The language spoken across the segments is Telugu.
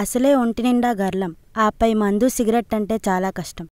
అసలే ఒంటి నిండా గర్లం. ఆపై మందు సిగరెట్ అంటే చాలా కష్టం.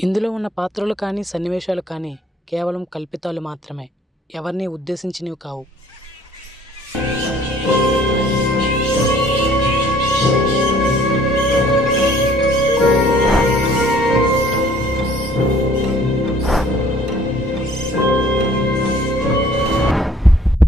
ఇందులో ఉన్న పాత్రలు కానీ సన్నివేశాలు కానీ కేవలం కల్పితాలు మాత్రమే. ఎవరిని ఉద్దేశించినవి కావు.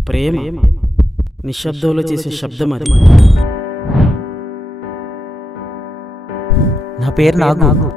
ప్రేమ. నిశ్శబ్దంలో చేసే శబ్దం అది. నా పేరు నాగు.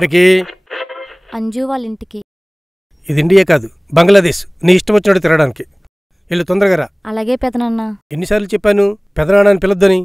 ఎక్కడికి? అంజు వాళ్ళ ఇంటికి ఇది ఇండియా కాదు బంగ్లాదేశ్. నీ ఇష్టం వచ్చినట్టు తిరగడానికి వెళ్ళు తొందరగా రా. అలాగే పెదనన్న. ఎన్నిసార్లు చెప్పాను పెదనాన్నని పిలొద్దని.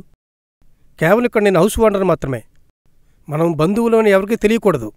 కేవలం ఇక్కడ నేను హౌస్ ఓనర్ మాత్రమే. మనం బంధువులు అని ఎవరికీ తెలియకూడదు.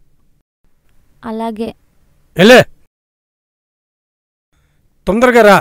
అలాగే. వెళ్ళే. తొందరగా రా.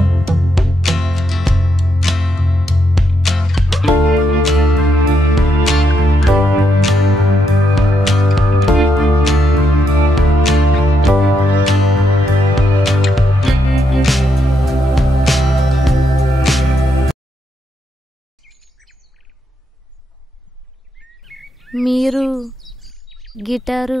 గిటారు.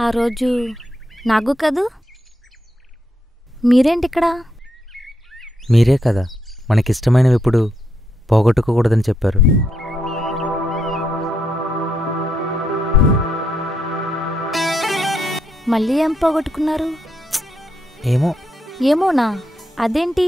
ఆ రోజు నాగు కదూ? మీరేంటి ఇక్కడ మీరే కదా మనకిష్టమైనవి ఇప్పుడు పోగొట్టుకోకూడదని చెప్పారు. మళ్ళీ ఏం పోగొట్టుకున్నారు? ఏమో. ఏమోనా? అదేంటి?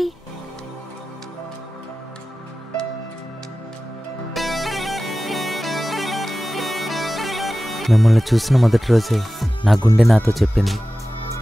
మిమ్మల్ని చూసిన మొదటి రోజే నా గుండె నాతో చెప్పింది.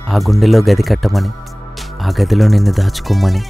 ఆ గుండెలో గది కట్టమని ఆ గదిలో నిన్ను దాచుకోమని.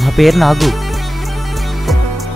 నా పేరు నాగు.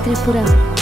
త్రిపుర.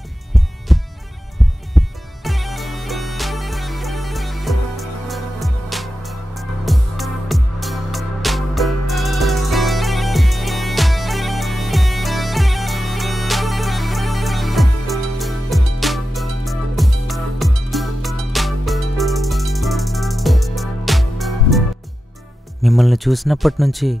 మిమ్మల్ని చూసినప్పటి నుంచి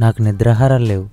నాకు నిద్రాహారాలు లేవు.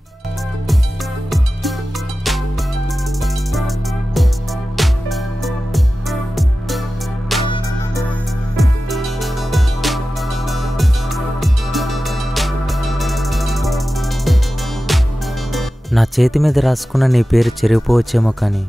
నా చేతి మీద రాసుకున్న నీ పేరు చెరిగిపోవచ్చేమో కానీ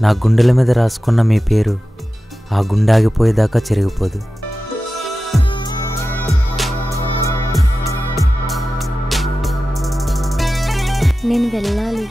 నా గుండెల మీద రాసుకున్న మీ పేరు ఆ గుండాగిపోయేదాకా చెరిగిపోదు. నేను వెళ్ళాలి.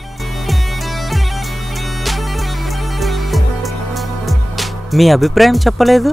మీ అభిప్రాయం చెప్పలేదు?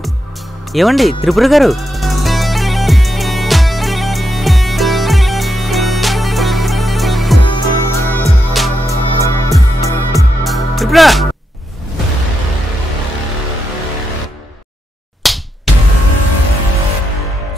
ఏమండి త్రిపుర గారు? త్రిపుర!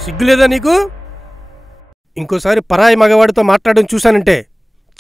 సిగ్గులేదా నీకు? ఇంకోసారి పరాయి మగవాడితో మాట్లాడడం చూశానంటే.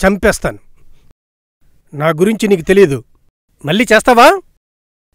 చంపేస్తాను. నా గురించి నీకు తెలియదు మళ్ళీ చేస్తావా?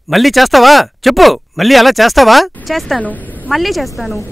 మళ్ళీ చేస్తావా? చెప్పు. మళ్ళీ అలా చేస్తావా? చేస్తాను. మళ్ళీ చేస్తాను.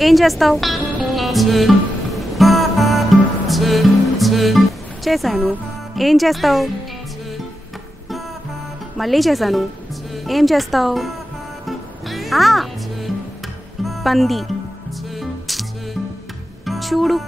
ఏం చేస్తావు? చేశాను. ఏం చేస్తావు? మళ్ళీ చేశాను. ఏం చేస్తావు? పంది. చూడు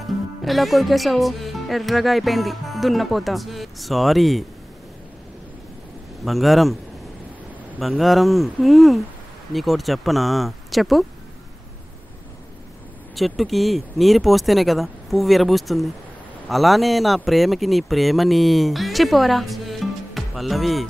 ఎలా కొరికేసావు ఎర్రగా అయిపోయింది. దున్నపోతా. సారీ. బంగారం. బంగారం. నీకోటి చెప్పనా? చెప్పు. చెట్టుకి నీరు పోస్తేనే కదా పువ్వు విరబూస్తుంది. అలానే నా ప్రేమకి నీ ప్రేమని. చిపోరా పల్లవి.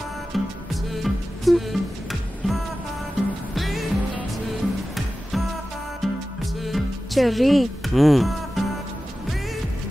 చెర్రీ.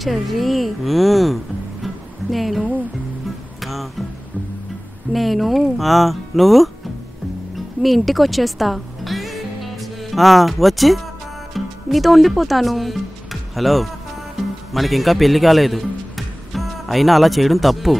చెర్రీ నేను. నేను. నువ్వు? మీ ఇంటికి వచ్చేస్తా. వచ్చి. నీతో ఉండిపోతాను. హలో మనకి ఇంకా పెళ్ళి కాలేదు. అయినా అలా చేయడం తప్పు.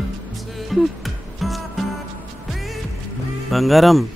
బంగారం.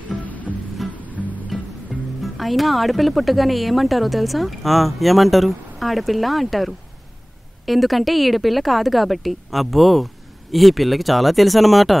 అయినా ఆడపిల్ల పుట్టగానే ఏమంటారో తెలుసా? ఏమంటారు? ఆడపిల్ల అంటారు. ఎందుకంటే ఈడపిల్ల కాదు కాబట్టి. అబ్బో ఈ పిల్లకి చాలా తెలుసు అన్నమాట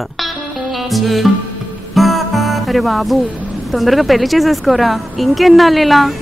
అరే బాబు తొందరగా పెళ్ళి చేసేసుకోరా. ఇంకెన్నాళ్ళు ఇలా?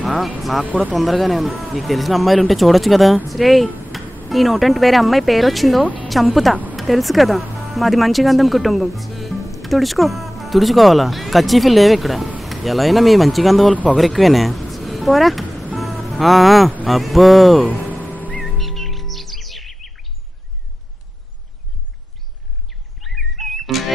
నాకు కూడా తొందరగానే ఉంది. నీకు తెలిసిన అమ్మాయిలు ఉంటే చూడొచ్చు కదా. రే నీ నోటంటే వేరే అమ్మాయి పేరు వచ్చిందో చంపుతా. తెలుసు కదా మాది మంచిగంధం కుటుంబం. తుడుచుకో. తుడుచుకోవాలా? కచ్చీఫీలు లేవు ఇక్కడ. ఎలా అయినా మీ మంచి గంధ వాళ్ళకి పొగరు ఎక్కువేనే పోరా. ఆ,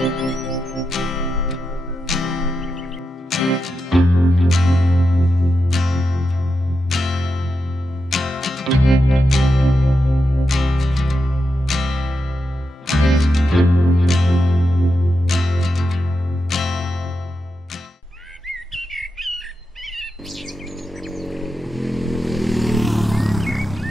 ఆ,